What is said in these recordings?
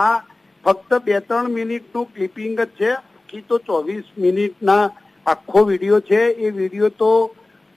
આ ફક્ત બે ત્રણ મિનિટનું ક્લિપિંગ જ છે, બાકી તો ચોવીસ મિનિટના આખો વીડિયો છે. એ વીડિયો તો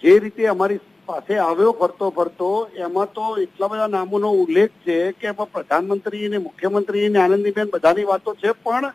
જે રીતે અમારી પાસે આવ્યો ફરતો ફરતો, એમાં તો એટલા બધા નામોનો ઉલ્લેખ છે કે એમાં પ્રધાનમંત્રી અને મુખ્યમંત્રી અને આનંદીબેન બધાની વાતો છે, પણ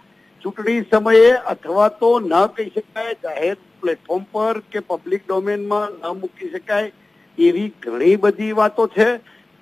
ચૂંટણી સમયે અથવા તો ન કહી શકાય, જાહેર પ્લેટફોર્મ પર કે પબ્લિક ડોમેનમાં ન મૂકી શકાય, એવી ઘણી બધી વાતો છે.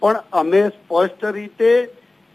પણ અમે સ્પષ્ટ રીતે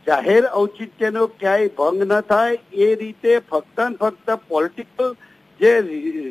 જાહેર ઔચિત્યનો ક્યાંય ભંગ ન થાય, એ રીતે ફક્ત ફક્ત પોલિટિકલ જે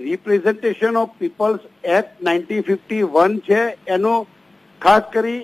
representation of people's act nineteen fifty one છે, એનો ખાસ કરી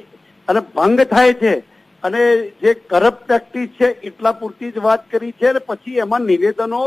અને ભંગ થાય છે. અને જે કરપ્ટ પ્રેક્ટિસ છે, એટલા પૂરતી જ વાત કરી છે અને પછી એમાં નિવેદનો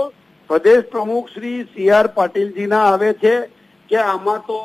પ્રદેશ પ્રમુખ શ્રી સી આર પાટીલજીના આવે છે કે આમાં તો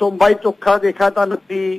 સોમભાઈ ચોખ્ખા દેખાતા નથી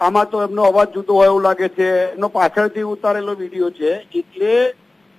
આમાં તો એમનો અવાજ જુદો હોય એવું લાગે છે. એનો પાછળથી ઉતારેલો વીડિયો છે. એટલે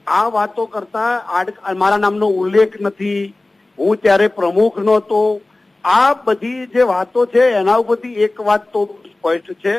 આ વાતો કરતા મારા નામનો ઉલ્લેખ નથી. હું ત્યારે પ્રમુખ નહોતો. આ બધી જે વાતો છે એના ઉપરથી એક વાત તો સ્પષ્ટ છે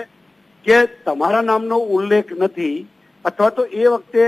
કે તમારા નામનો ઉલ્લેખ નથી. અથવા તો એ વખતે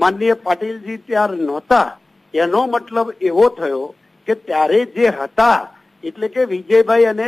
માનનીય પાટીલજી ત્યાર નહોતા. એનો મતલબ એવો થયો કે ત્યારે જે હતા, એટલે કે વિજયભાઈ અને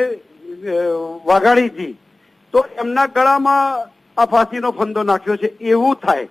વાઘાણીજી તો એમના ગળામાં આ ફાંસીનો ફંદો નાખ્યો છે. એવું થાય.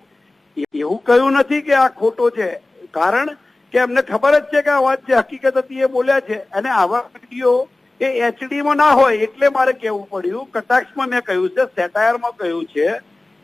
એવું કહ્યું નથી કે આ ખોટો છે. કારણ કે એમને ખબર જ છે કે આ વાત જે હકીકત હતી એ બોલ્યા છે. અને આવા વીડિયો એ એચડીમાં ના હોય એટલે મારે કહેવું પડ્યું. કટાક્ષમાં મેં કહ્યું છે, સેટાયરમાં કહ્યું છે.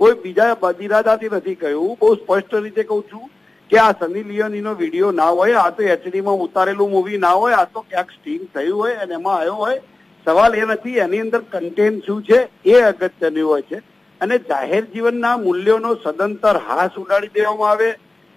કોઈ બીજા બદિરાદાથી નથી કહ્યું. બહુ સ્પષ્ટ રીતે કહું છું કે આ સની લિયોનીનો વીડિયો ના હોય, આ તો એચડી માં ઉતારેલું મૂવી ના હોય, આ તો ક્યાંક સ્ટીમ થયું હોય અને એમાં આવ્યો હોય. સવાલ એ નથી એની અંદર કન્ટેન્ટ શું છે એ અગત્યનું હોય છે. અને જાહેર જીવનના મૂલ્યોનો સદંતર હાસ ઉડાડી દેવામાં આવે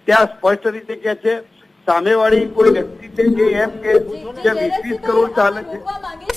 ત્યાં સ્પષ્ટ રીતે કે છે સામેવાળી કોઈ વ્યક્તિ છે કે એમ કે જે વીસ વીસ કરોડ ચાલે છે.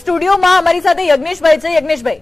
સ્ટુડિયોમાં અમારી સાથે યજ્ઞેશભાઈ છે યજ્ઞેશભાઈ.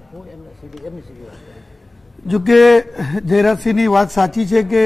જો કે જયરાજસિંહની વાત સાચી છે કે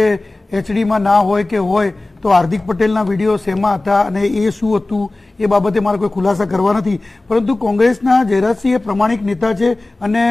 એચડીમાં ના હોય કે હોય, તો હાર્દિક પટેલના વીડિયો શેમાં હતા અને એ શું હતું, એ બાબતે મારે કોઈ ખુલાસા કરવા નથી. પરંતુ કોંગ્રેસના જયરાજસિંહ એ પ્રમાણિક નેતા છે અને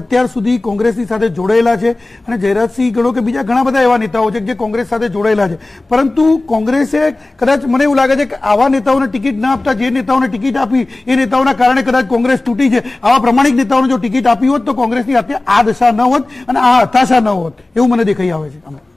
અત્યાર સુધી કોંગ્રેસની સાથે જોડાયેલા છે અને જયરાજસિંહ ગણો કે બીજા ઘણા બધા એવા નેતાઓ છે જે કોંગ્રેસ સાથે જોડાયેલા છે. પરંતુ કોંગ્રેસે કદાચ મને એવું લાગે છે કે આવા નેતાઓને ટિકિટ ના આપતા, જે નેતાઓને ટિકિટ આપી, એ નેતાઓના કારણે કદાચ કોંગ્રેસ તૂટી છે. આવા પ્રમાણિક નેતાઓને જો ટિકિટ આપી હોત તો કોંગ્રેસની અત્યારે આ દશા ન હોત અને આ હતાશા ન હોત. એવું મને દેખાઈ આવે છે.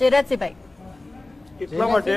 આમાં. એટલા માટે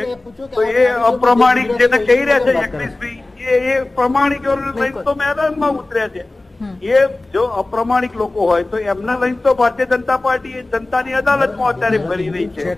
તો એ અપ્રમાણિક જેને કહી રહ્યા છે યજ્ઞેશભાઈ એ એ લઈને તો મેદાનમાં ઉતર્યા છે. એ જો અપ્રમાણિક લોકો હોય તો એમને લઈને તો ભારતીય જનતા પાર્ટી જનતાની અદાલતમાં અત્યારે ફરી રહી છે.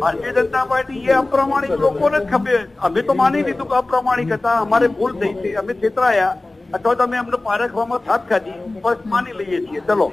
ભારતીય જનતા પાર્ટી એ અપ્રમાણિક લોકોને જ ખબર અમે તો માની લીધું કે અપ્રમાણિક હતા. અમારે ભૂલ થઈ છે. અમે છેતરાયા. અથવા તો અમે એમને પારખવામાં થાપ ખાધી. બસ માની લઈએ છીએ. ચલો.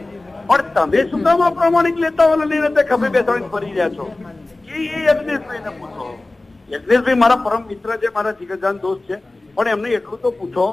પણ તમે શું કામ અપ્રમાણિક નેતાઓને લઈને તે ખભે બેસાડીને ફરી રહ્યા છો? એ એ યજ્ઞેશભાઈને પૂછો. યજ્ઞેશભાઈ મારા પરમ મિત્ર છે મારા જીગજાન દોસ્ત છે. પણ એમને એટલું તો પૂછો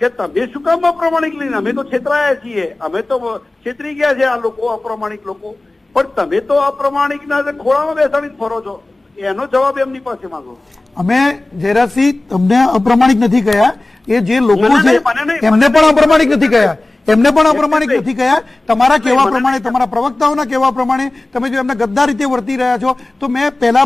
કે તમે શું કામ અપ્રમાણિક લઈને? અમે તો છેતરાયા છીએ. અમે તો છેતરી ગયા છે આ લોકો અપ્રમાણિક લોકો. પણ તમે તો અપ્રમાણિક ના ખોળામાં બેસાડીને ફરો છો. એનો જવાબ એમની પાસે માંગો. અમે જયરાજસિંહ તમને અપ્રમાણિક નથી ગયા એ જે લોકો છે એમને પણ અપ્રમાણિક નથી કહ્યા એમને પણ અપ્રમાણિક નથી કહ્યા તમારા કેવા પ્રમાણે તમારા પ્રવક્તાઓના કેવા પ્રમાણે તમે જો એમને ગદ્દાર રીતે વર્તી રહ્યા છો તો મેં પહેલા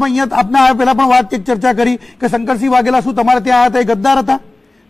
અહીંયા આપના પહેલા પણ વાત ચર્ચા કરી કે શંકરસિંહ વાઘેલા શું તમારે ત્યાં હતા એ ગદ્દાર હતા?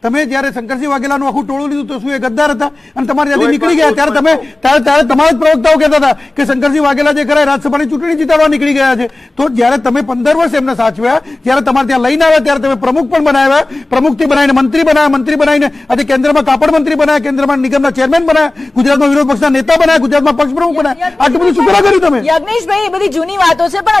તમે જ્યારે શંકરસિંહ વાઘેલાનું આખું ટોળું લીધું તો શું એ ગદ્દાર હતા? અને તમારી યાદી નીકળી ગયા ત્યારે તમે ત્યારે ત્યારે તમારા જ પ્રવક્તાઓ કહેતા હતા કે શંકરસિંહ વાઘેલા જે ખરા રાજ્યસભાની ચૂંટણી જીતાડવા નીકળી ગયા છે. તો જ્યારે તમે પંદર વર્ષ એમને સાચવ્યા જ્યારે તમારે ત્યાં લઈને આવ્યા ત્યારે તમે પ્રમુખ પણ બનાવ્યા. પ્રમુખથી બનાવીને મંત્રી બનાવ્યા મંત્રી બનાવીને આજે કેન્દ્રમાં કાપડ મંત્રી બનાવ્યા કેન્દ્રમાં નિગમના ચેરમેન બનાવ્યા ગુજરાતમાં વિરોધ પક્ષના નેતા બનાવ્યા ગુજરાતમાં પક્ષ પ્રમુખ બનાવ્યા. આટલું બધું શું કર્યું તમે? યજ્ઞેશભાઈ એ બધી જૂની વાતો છે પણ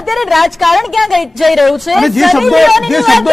અત્યારે રાજકારણ ક્યાં જઈ રહ્યું છે? જે શબ્દો જે શબ્દો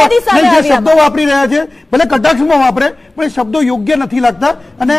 જે શબ્દો વાપરી રહ્યા છે ભલે કટાક્ષમાં વાપરે પણ એ શબ્દો યોગ્ય નથી લાગતા. અને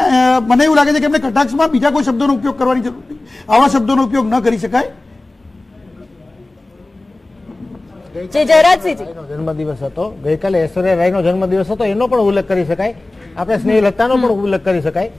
મને એવું લાગે છે કે એમને કટાક્ષમાં બીજા કોઈ શબ્દોનો ઉપયોગ કરવાની જરૂર નથી. આવા શબ્દોનો ઉપયોગ ન કરી શકાય. જન્મદિવસ હતો. ગઈકાલે ઐશ્વર્યા રાયનો જન્મદિવસ હતો એનો પણ ઉલ્લેખ કરી શકાય. આપણે સ્નેહલતાનો પણ ઉલ્લેખ કરી શકાય.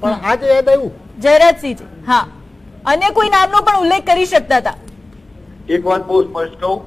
પણ આજે યાદ આવ્યું. જયરાજસિંહ હા. અન્ય કોઈ નામનો પણ ઉલ્લેખ કરી શકતા હતા? એક વાત બહુ સ્પષ્ટ કહું.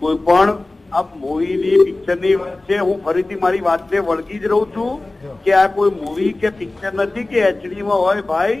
કોઈ પણ આ મૂવીની પિક્ચરની છે હું ફરીથી મારી વાતને વળગી જ રહું છું કે આ કોઈ મૂવી કે પિક્ચર નથી કે એચડીમાં હોય ભાઈ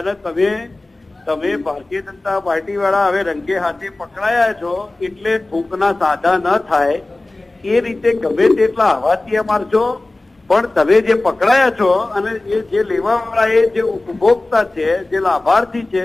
એને તમે તમે ભારતીય જનતા પાર્ટી વાળા હવે રંગે હાથે પકડાયા છો એટલે થૂંકના સાધા ન થાય. એ રીતે ગમે તેટલા હવાથી મારજો, પણ તમે જે પકડાયા છો અને એ જે લેવા વાળા એ જે ઉપભોક્તા છે, જે લાભાર્થી છે,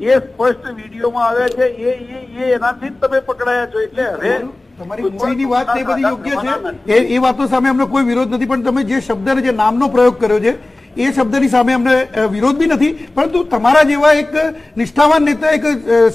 એ સ્પષ્ટ વિડીયોમાં આવે છે એ એનાથી જ તમે પકડાયા છો એટલે હવે તમારી ઊંચાઈની વાત એ બધી યોગ્ય છે. એ એ વાતો સામે અમને કોઈ વિરોધ નથી પણ તમે જે શબ્દ અને જે નામનો પ્રયોગ કર્યો છે એ શબ્દની સામે અમને વિરોધ બી નથી. પરંતુ તમારા જેવા એક નિષ્ઠાવાન નેતા એક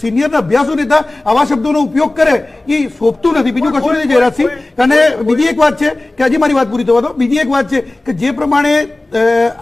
સિનિયર અભ્યાસુ નેતા આવા શબ્દોનો ઉપયોગ કરે એ શોભતું નથી. બીજું કશું નથી જયરાજસિંહ. અને બીજી એક વાત છે કે હજી મારી વાત પૂરી થવા દો. બીજી એક વાત છે કે જે પ્રમાણે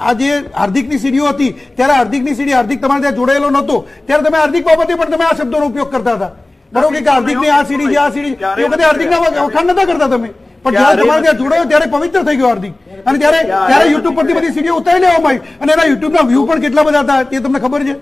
આ જે હાર્દિકની સીડીઓ હતી ત્યારે હાર્દિકની સીડી હાર્દિક તમારે ત્યાં જોડાયેલો નહોતો. ત્યારે તમે હાર્દિક બાબતે પણ તમે આ શબ્દોનો ઉપયોગ કરતા હતા. બરોબર કે હાર્દિકની આ સીડી છે આ સીડી. એ વખતે હાર્દિકના વખાણ નતા કરતા તમે. પણ જયારે તમારે ત્યાં જોડાયો ત્યારે પવિત્ર થઈ ગયો હાર્દિક. અને ત્યારે ત્યારે યુટ્યુબ પરથી બધી સીડીઓ ઉતારી લેવામાં આવી અને એના યુટ્યુબના વ્યૂ પણ કેટલા બધા હતા એ તમને ખબર છે?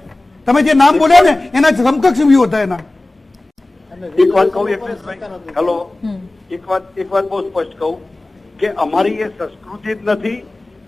તમે જે નામ બોલ્યા ને એના સમકક્ષ વ્યૂ હતા એના. એક વાત કહું યજ્ઞેશભાઈ હેલો એક વાત એક વાત બહુ સ્પષ્ટ કહું કે અમારી એ સંસ્કૃતિ જ નથી.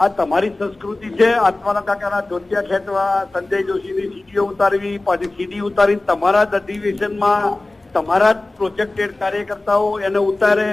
આ તમારી સંસ્કૃતિ છે આત્માના કાકાના ધોતિયા ખેંચવા સંજય જોશીની સીડીઓ ઉતારવી પાછી સીડી ઉતારી તમારા જ અધિવેશનમાં તમારા જ પ્રોજેક્ટેડ કાર્યકર્તાઓ એને ઉતારે,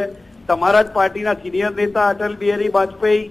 તમારા જ પાર્ટીના સિનિયર નેતા અટલ બિહારી વાજપેયી,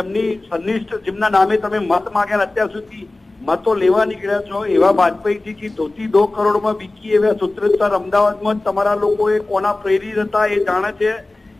એમની સનિષ્ઠ જેમના નામે તમે મત માંગ્યા અત્યાર સુધી મતો લેવા નીકળ્યા છો, એવા વાજપેયીથી ધોતી દો કરોડમાં બીકી એવા સૂત્રોચ્ચાર અમદાવાદમાં તમારા લોકો એ કોના પ્રેરિત હતા એ જાણે છે,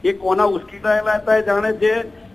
એ કોના ઉશ્કેરાયેલા હતા એ જાણે છે.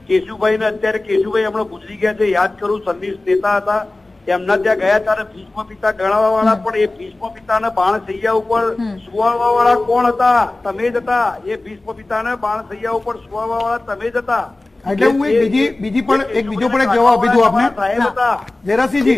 કેશુભાઈ ને અત્યારે કેશુભાઈ હમણાં ગુજરી ગયા છે, યાદ કરું, સનિષ્ઠ નેતા હતા. એમના ત્યાં ગયા ત્યારે ભીષ્મ પિતા ગણાવવા વાળા પણ એ ભીષ્મ પિતાને બાણ સૈયા ઉપર સુવાડવા વાળા કોણ હતા? તમે જ હતા. એ ભીષ્મ પિતાને બાણ સૈયા ઉપર સુવાડવા વાળા તમે જ હતા. એટલે હું એક બીજી બીજી પણ એક બીજો પણ એક જવાબ આપી દઉં આપને. સાહેબ હતા.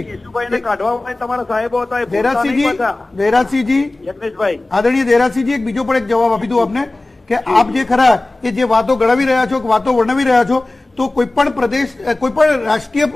કેશુભાઈને કાઢવા માટે તમારા સાહેબો હતા પાછા. જયરાજસિંહજી. યજ્ઞેશભાઈ. આદરણીય દેરાસિંહજી એક બીજો પણ એક જવાબ આપી દઉં આપને કે આપ જે ખરા એ જે વાતો ગણાવી રહ્યા છો કે વાતો વર્ણવી રહ્યા છો તો કોઈ પણ પ્રદેશ કોઈપણ કોઈ પણ રાષ્ટ્રીય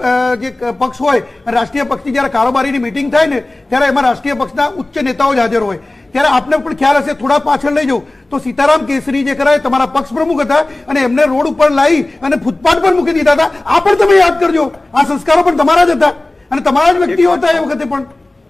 જે પક્ષ હોય, રાષ્ટ્રીય પક્ષની જ્યારે કારોબારીની મિટિંગ થાય ને, ત્યારે એમાં રાષ્ટ્રીય પક્ષના ઉચ્ચ નેતાઓ જ હાજર હોય. ત્યારે આપને પણ ખ્યાલ હશે, થોડા પાછળ લઈ જાઉં. તો સીતારામ કેસરી જે કરાય, તમારા પક્ષ પ્રમુખ હતા અને એમને રોડ ઉપર લાવી અને ફૂટપાથ પર મૂકી દીધા હતા. આ પણ તમે યાદ કરજો. આ સંસ્કારો પણ તમારા જ હતા. અને તમારા જ વ્યક્તિઓ હતા એ વખતે પણ.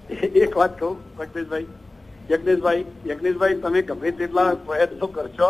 એક વાત કહું યજ્ઞેશભાઈ યજ્ઞેશભાઈ યજ્ઞેશભાઈ તમે ગમે તેટલા પ્રયત્નો કરશો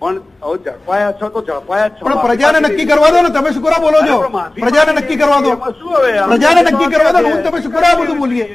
પણ ઝડપાયા છો તો ઝડપાયા છો. પણ પ્રજાને નક્કી કરવા દો ને તમે શું કરવા બોલો છો? પ્રજાને નક્કી કરવા દો. શું હવે? પ્રજાને નક્કી કરવા દો. હું તમે શું કરવા બધું બોલીએ.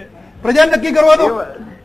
પ્રજાને નક્કી કરવા દો.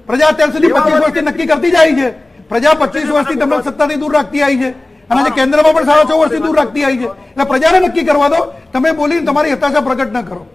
પ્રજા અત્યાર સુધી પચીસ વર્ષથી નક્કી કરતી જ આવી છે. પ્રજા પચીસ વર્ષથી તમને સત્તાથી દૂર રાખતી આવી છે. અને આજે કેન્દ્રમાં પણ સાડા છ વર્ષથી દૂર રાખતી આવી છે. એટલે પ્રજાને નક્કી કરવા દો. તમે બોલીને તમારી હતાશા પ્રગટ ન કરો.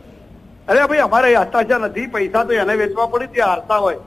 અરે ભાઈ અમારે હતાશા નથી. પૈસા તો એને વેચવા પડે જે હારતા હોય.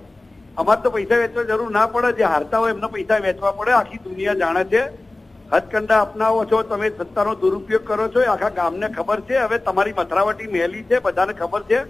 અમારે તો પૈસા વેચવા જરૂર ના પડે જે હારતા હોય એમને પૈસા વેચવા પડે. આખી દુનિયા જાણે છે. હથકંડા અપનાવો છો તમે સત્તાનો દુરુપયોગ કરો છો આખા ગામને ખબર છે. હવે તમારી મથરાવટી મહેલી છે બધાને ખબર છે.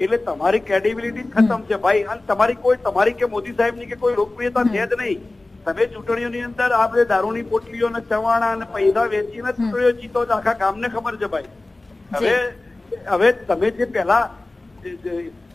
એટલે તમારી ક્રેડિબિલિટી ખતમ છે ભાઈ. અને તમારી કોઈ તમારી કે મોદી સાહેબની કે કોઈ લોકપ્રિયતા છે જ નહીં. તમે ચૂંટણીઓની અંદર આ બધે દારૂની પોટલીઓ ને ચવાણા અને પૈસા વેચીને ચૂંટણીઓ જીતો આખા ગામને ખબર છે ભાઈ. હવે હવે તમે જે પેલા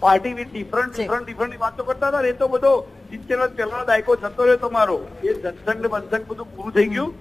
party with different different different વાતો કરતા હતા એ તો બધો સિત્તેર પહેલાનો દાયકો જતો રહ્યો તમારો. એ જનસંઘ ને બધું પૂરું થઈ ગયું.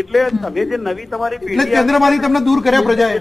એટલે તમે જે નવી તમારી એટલે ચંદ્રમાની તમને દૂર કર્યા પ્રજાએ.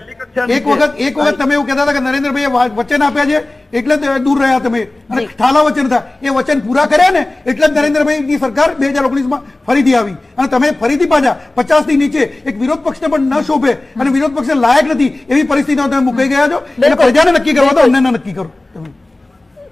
એક વખત એક વખત તમે એવું કહેતા હતા કે નરેન્દ્રભાઈ વચન આપ્યા છે એટલે દૂર રહ્યા તમે. અને ઠાલા વચન હતા. એ વચન પૂરા કર્યા ને એટલે જ નરેન્દ્રભાઈની સરકાર બે હજાર ઓગણીસમાં ફરીથી આવી. અને તમે ફરીથી પાછા પચાસથી નીચે એક વિરોધ પક્ષને પણ ન શોભે અને વિરોધ પક્ષને લાયક નથી એવી પરિસ્થિતિમાં તમે મુકાઈ ગયા છો. એટલે. પ્રજાને નક્કી કરવા દો અમને નક્કી કરો. તમે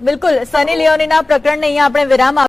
બિલકુલ. સની લિયોનીના પ્રકરણને અહીંયા આપણે વિરામ